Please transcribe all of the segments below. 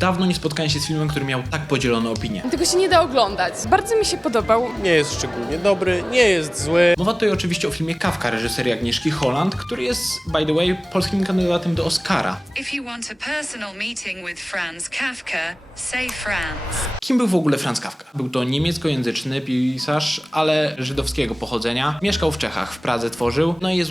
Dawno nie spotkałem się z filmem, który miał tak podzielone opinie. Tego się nie da oglądać. Bardzo mi się podobał. Nie jest szczególnie dobry, nie jest zły. Mowa tutaj oczywiście o filmie Kawka reżyserii Agnieszki Holland, który jest, by the way, polskim kandydatem do Oscara. If you want a personal meeting with Franz Kafka, say Franz. Kim był w ogóle Franz Kawka? Był to niemieckojęzyczny pisarz, ale żydowskiego pochodzenia. Mieszkał w Czechach, w Pradze tworzył, no i jest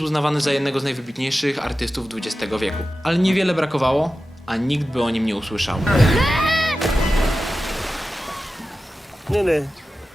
uznawany za jednego z najwybitniejszych artystów XX wieku. Ale niewiele brakowało, a nikt by o nim nie usłyszał. Nie, nie.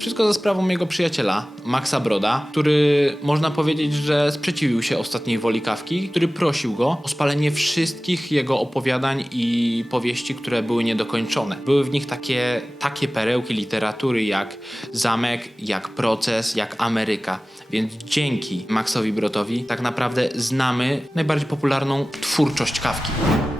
Wszystko za sprawą jego przyjaciela, Maxa Broda, który można powiedzieć, że sprzeciwił się ostatniej woli Kawki, który prosił go o spalenie wszystkich jego opowiadań i powieści, które były niedokończone. Były w nich takie, takie perełki literatury jak Zamek, jak Proces, jak Ameryka. Więc dzięki Maxowi Brotowi tak naprawdę znamy najbardziej popularną twórczość Kawki.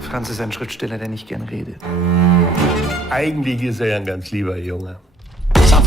Franz ist ein Schriftsteller, der nicht gern redet. Eigentlich ist er ja ein ganz lieber Junge.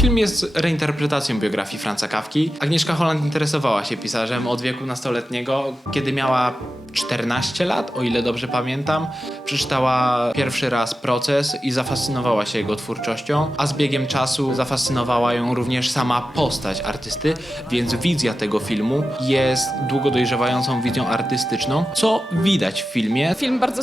Film jest reinterpretacją biografii Franza Kawki. Agnieszka Holland interesowała się pisarzem od wieku nastoletniego, kiedy miała 14 lat, o ile dobrze pamiętam. Przeczytała pierwszy raz proces i zafascynowała się jego twórczością, a z biegiem czasu zafascynowała ją również sama postać artysty, więc wizja tego filmu jest długo dojrzewającą wizją artystyczną, co widać w filmie. Film bardzo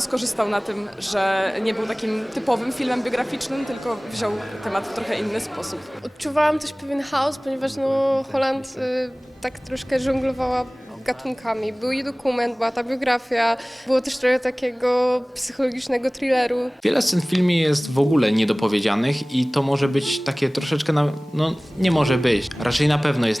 skorzystał na tym, że nie był takim typowym filmem biograficznym, tylko wziął temat w trochę inny sposób. Odczuwałam też pewien chaos, ponieważ no, Holland y, tak troszkę żonglowała gatunkami. Był i dokument, była ta biografia, było też trochę takiego psychologicznego thrilleru. Wiele scen w filmie jest w ogóle niedopowiedzianych i to może być takie troszeczkę, na, no nie może być, raczej na pewno jest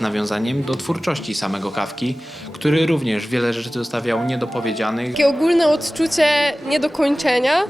nawiązaniem do twórczości samego Kawki, który również wiele rzeczy zostawiał niedopowiedzianych. Takie ogólne odczucie niedokończenia,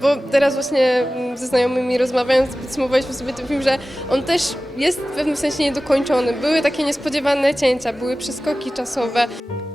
bo teraz właśnie mm, ze znajomymi rozmawiając, podsumowaliśmy sobie ten film, że on też jest w pewnym sensie niedokończony. Były takie niespodziewane cięcia, były przeskoki czasowe.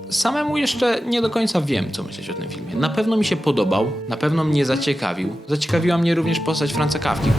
Samemu jeszcze nie do końca wiem, co myśleć o tym filmie. Na pewno mi się podobał, na pewno mnie zaciekawił. Zaciekawiła mnie również postać Franca Kawki.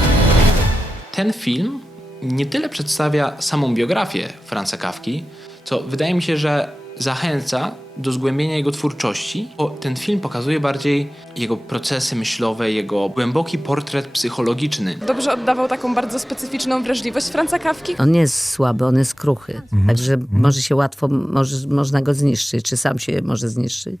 Ten film nie tyle przedstawia samą biografię Franca Kawki, co wydaje mi się, że zachęca do zgłębienia jego twórczości, bo ten film pokazuje bardziej jego procesy myślowe, jego głęboki portret psychologiczny. Dobrze oddawał taką bardzo specyficzną wrażliwość Franca Kawki. On nie jest słaby, on jest kruchy. Także może się łatwo, może, można go zniszczyć, czy sam się może zniszczyć.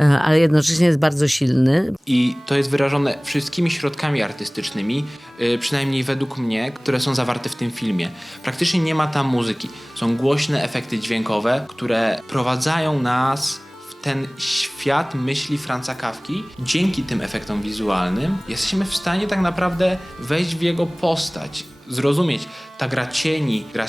E, Ale jednocześnie jest bardzo silny. I to jest wyrażone wszystkimi środkami artystycznymi, yy, przynajmniej według mnie, które są zawarte w tym filmie. Praktycznie nie ma tam muzyki. Są głośne efekty dźwiękowe, które prowadzają nas w ten świat myśli Franca Kawki. Dzięki tym efektom wizualnym jesteśmy w stanie tak naprawdę wejść w jego postać, zrozumieć ta gra cieni, gra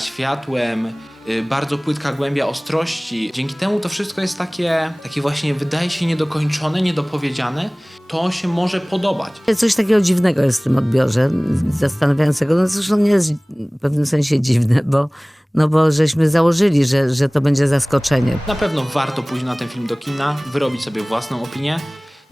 światłem, yy, bardzo płytka głębia ostrości. Dzięki temu to wszystko jest takie, takie właśnie wydaje się niedokończone, niedopowiedziane. To się może podobać. Coś takiego dziwnego jest w tym odbiorze, zastanawiającego. No zresztą nie jest w pewnym sensie dziwne, bo, no bo żeśmy założyli, że, że to będzie zaskoczenie. Na pewno warto pójść na ten film do kina, wyrobić sobie własną opinię.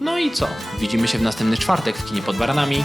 No i co? Widzimy się w następny czwartek w kinie pod baranami.